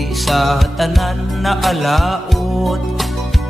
Kinabuhi sa tanan na alaot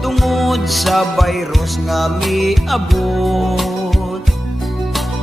Tungod sa virus nga mi abot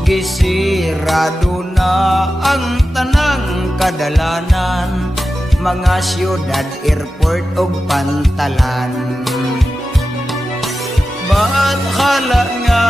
Gisirado na ang tanang kadalanan Mga syudad, airport o pantalan. Ba't hala nga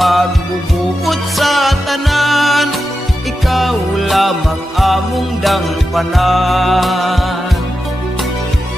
magbubuot sa tanan Ikaw lamang among dangpanan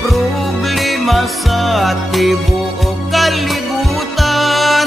Problema sa tibuok kalibutan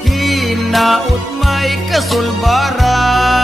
Hinaot may kasulbaran.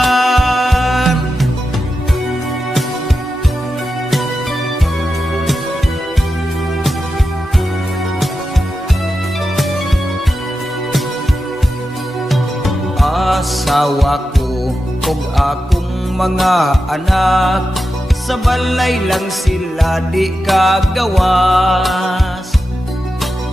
Asawa ko ug akong mga anak Sa balay lang sila di kagawas.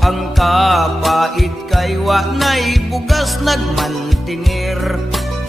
Ang kapait kay wa na'y bugas nagmantinir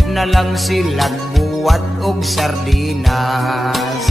Na lang silag buwat og sardinas.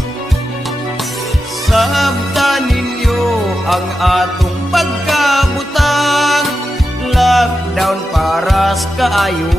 Sabta ninyo ang atong pagkabutang Lockdown para sa kaayuhan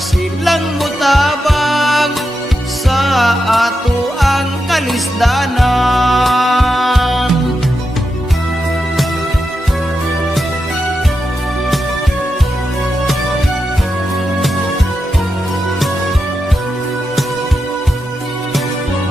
andam silang mutabang Sa ato ang kalisdanan.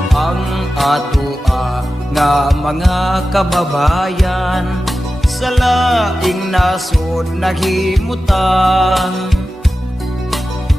Ang atua nga mga kababayan sa laing nasod naghimutan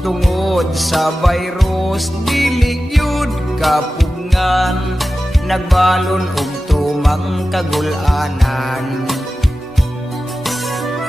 tungod sa virus dili yud kapugngan. Nagbalon og tumang kagulanan.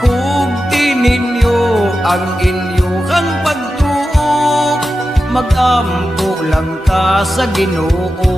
Hugti ninyo ang inyong pagtuo Magampo lang ka sa ginoo.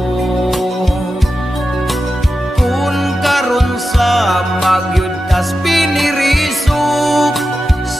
Kung karon sa magyudtas pinirisok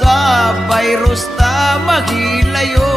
Sa virus ta mahilayo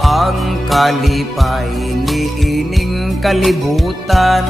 ang kalipay ni ining kalibutan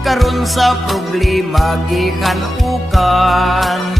karon sa problema gikan ukan kun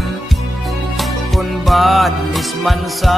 badlis man sa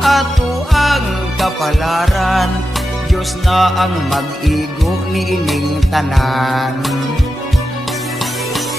ato ang kapalaran. Diyos na ang mag-igo ni ining tanan.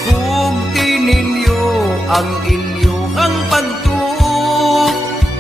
Hugti ninyo ang inyong pagtuo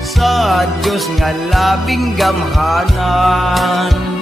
sa Diyos nga labing gamhanan.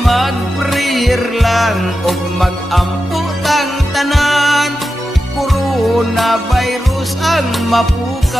Mag-prayer lang o mag-amputang Coronavirus ang mapukan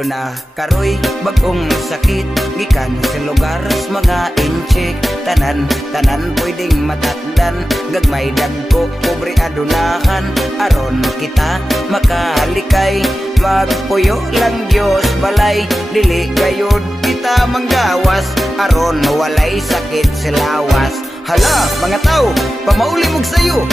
na karoy bagong sakit. Gikan sa lugar sa mga inchik tanan tanan pwedeng matatdan gagmay dagko pobre adunahan. Aron kita makalikay. Magpuyo lang Dios balay. Dili gayud kita manggawas. Aron walay sakit sa lawas. Hala mga tao pamauli mog sayo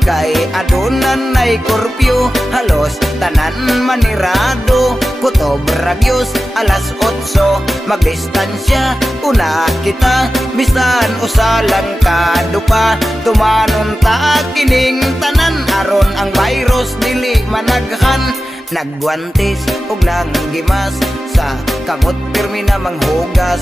Kay adunan ay korpyo Halos tanan manirado Kutob ragyos alas 8 Magdistansya una kita Bisan usalang kadupa. Tumanon ta kining tanan Aron ang virus dili managhan Nagwantis og nang gimas Sa kamot pirmi na manghugas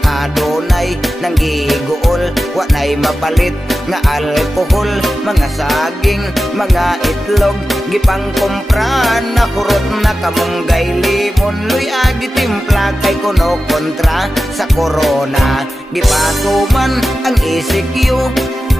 Adonay nang giguol Wa na'y mapalit nga alkohol. Mga saging, mga itlog Gipang kumpra na kurot na kamunggay limon Luy agi timpla kay kuno kontra sa corona Gipatuman ang isikyo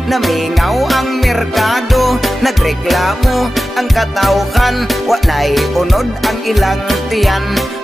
Namingaw ang merkado Nagreklamo ang katauhan Wa na'y unod ang ilang tiyan.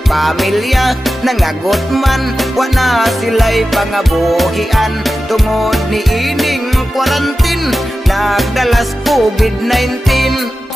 Pamilya nangagot man Wa na sila'y pangabuhian. Tungod ni ining quarantine Nagdalas COVID-19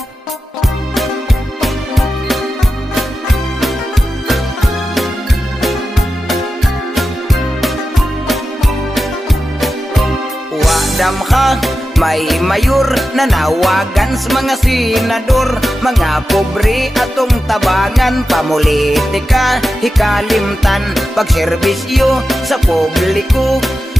Wadam ka, may mayor na nawagan sa mga senador. Mga pobre atong tabangan Pamulitika, hikalimtan. Pagserbisyo sa publiko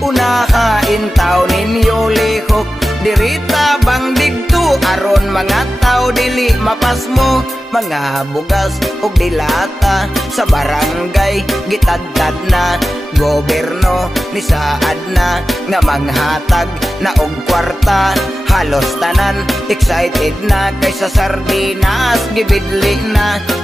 Unahain tao ninyo lihok. Dirita bang digto aron mga tao dili mapasmo. Mga bugas ug dilata sa barangay gitadtad na. Gobyerno ni saad na nga manghatag na og kwarta. Halos tanan excited na kaysa sardinas gibidli na.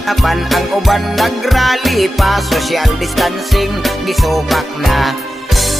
Apan ang uban nagrally pa social distancing gisubak na.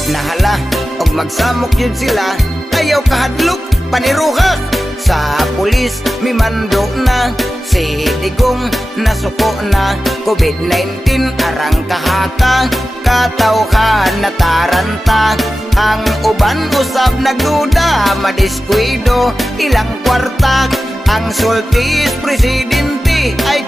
Nahala og magsamok yun sila ayaw kahadlok paniruhak sa pulis mimando na. Si digong nasuko na. COVID-19 arang kahata. Kataw ka nataranta ang uban usab nagduda. Madiskwido ilang kwarta. Ang sultis presidente ay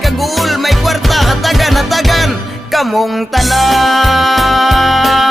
kagul. May kwarta hatagan hatagan. Kamong tanan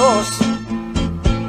virus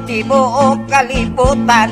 Tibuok kalibutan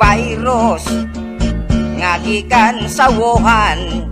Virus Nga gikan sa Wuhan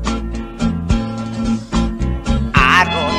Aron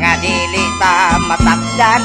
Nga dili ta matakdan.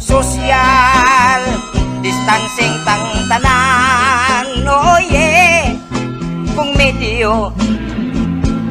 Social Distancing tang tanan. Oh yeah Kung medyo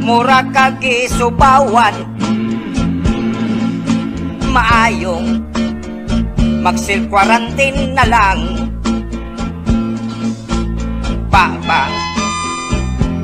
mura kagisubawan Maayong magsil quarantine na lang. Babang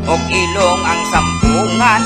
o ilong ang sampungan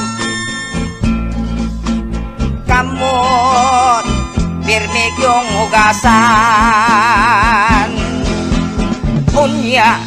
Kamot pirmig yung hugasan. Unya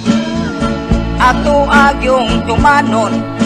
ato agyong tumanon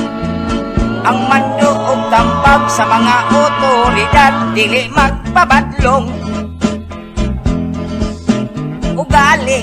ang mando og tambag sa mga otoridad dili magpabadlong ugali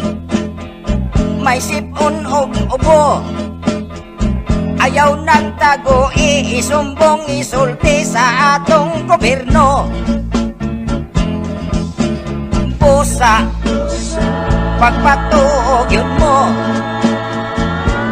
may sipon og ubo. Ayaw nagtago iisumbong isulti sa atong gobyerno. Pusa pagpatuog yun mo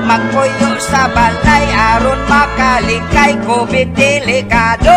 magpuyo sa balay aron makalikay COVID delikado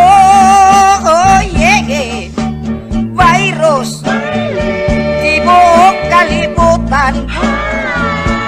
oh, yeah. virus tibuok kalibutan.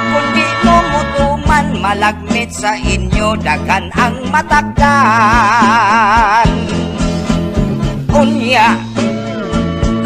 Kundi mo mutuman malagmit sa inyo dagan ang matakdan unya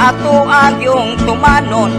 ato agyong tumanon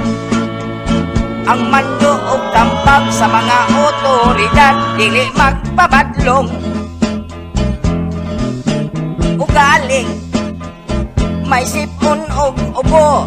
ang mando og tambag sa mga otoridad dili magpabadlong. Ugaling may sipon og ubo.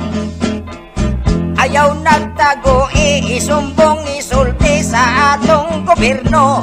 Ayaw nagtago iisumbong isulti sa atong gobyerno.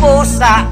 Pusa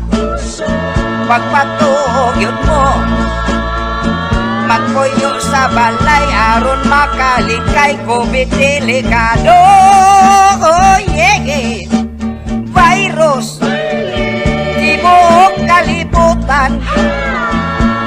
Pagpatuog yun mo Magpuyo sa balay aron makalikay COVID delikado. Oh yeah. Virus. Tibuok kalibutan.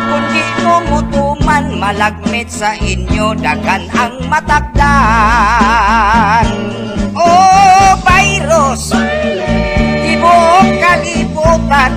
Kung di mo mutuman malagmit sa inyo Dagan ang matakdan. Oh virus. Tibuok kalibutan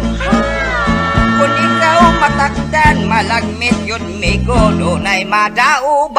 ikaw matakdan, malagmit yun migo, dunay madauban.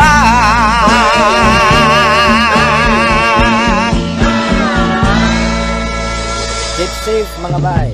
Keep safe mga bay.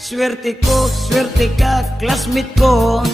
Swerte ko, swerte ka, classmate ko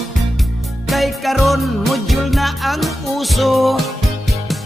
Kay karon module na ang uso.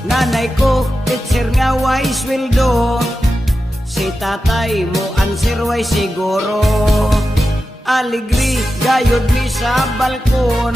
Nanay ko, teacher nga way sweldo Si tatay mo answer way siguro. Aligri, gayod mi sa balkon.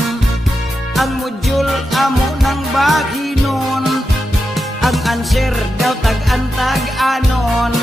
Ang module amo ng bahinon Ang answer daw tag-antag anon.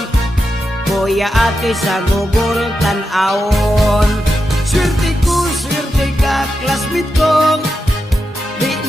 Kuya ate sa Google tanawon Swerte ko, swerte ka, classmate ko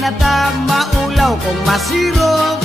Di na ta maulaw kung masiro.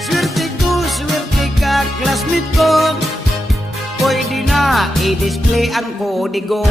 Swerte ko, swerte ka, classmate ko. Pwede na i-display ang kodigo.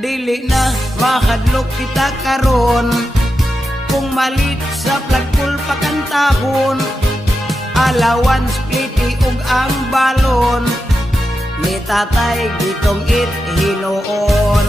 Dili na makadlok kita karon. Kung malit sa flagpole pakantahon Alawan spliti ug ang balon. Ni tatay gitong it hinuon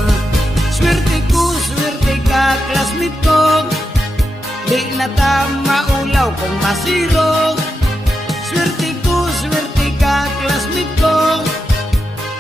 Swerte ko, swerte ka, classmate ko Di na ta maulaw kung masiro. Swerte ko, swerte ka, classmate ko.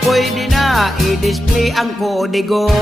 Pwede na i-display ang kodigo.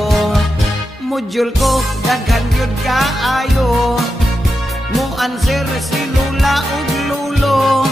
Module ko, daghan yun ka ayo. Mo answer si lula ug lulo.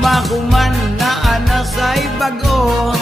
Mahuman na anasay bago.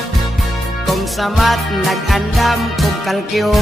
Kung samat nag-andam kog kalkyo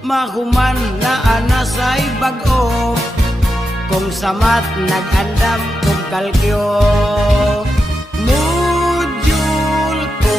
Mahuman na anasay bago. Kung samat nag-andam kog kalkyo. Module ko.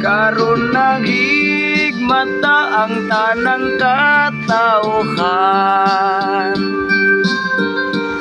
Karon nagigmata ang tanang katauhan.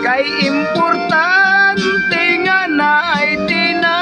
Kay importante nga na ay tinaguan.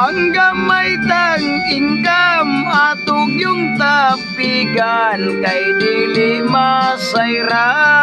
Ang gamay tang income atog yung tapigan Kay dili masayran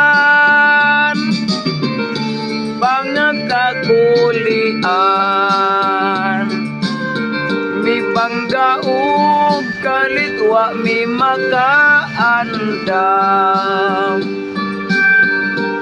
bang nagkakulian Mi banggaog kalitwa mi makaandam.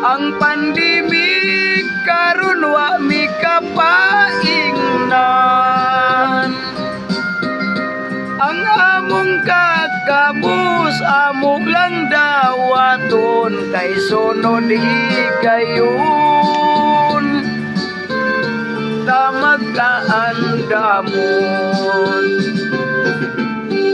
Ang pandemik karon wa mi kapaingnan. Ang among kakabus among lang dawaton kay sunod higayon Tamag kaandamon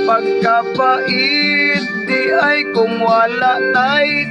Pagkapait di ay kung wala tay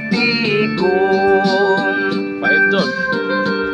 Pahit doon.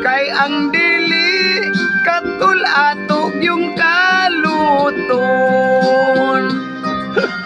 Kay ang dili katul yung kaluton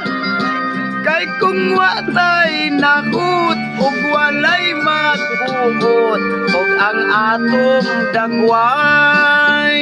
Kay kung wa tay nakut ug walay magpugot ug ang atong dagway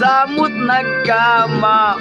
samot nagkamaon.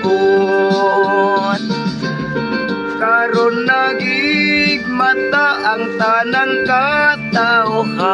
Karon nagigmata ang tanang katauhan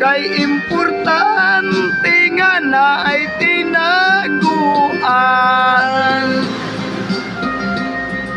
kay importante nga na ay tinaguan.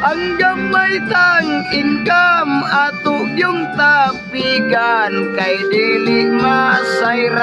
Ang gamay tang income ato yung tapigan kay dili masayran.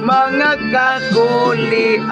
Mga kakulian.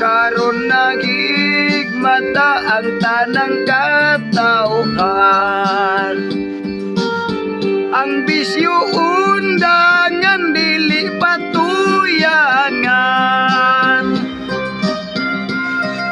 Karon nagigmata ang tanang katauhan ang bisyo undangan dili patuyangan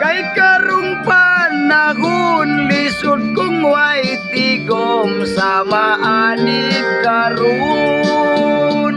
kay karong panahon lisod kung way tigom sa maanig karon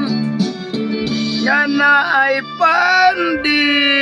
nga na ay pandemya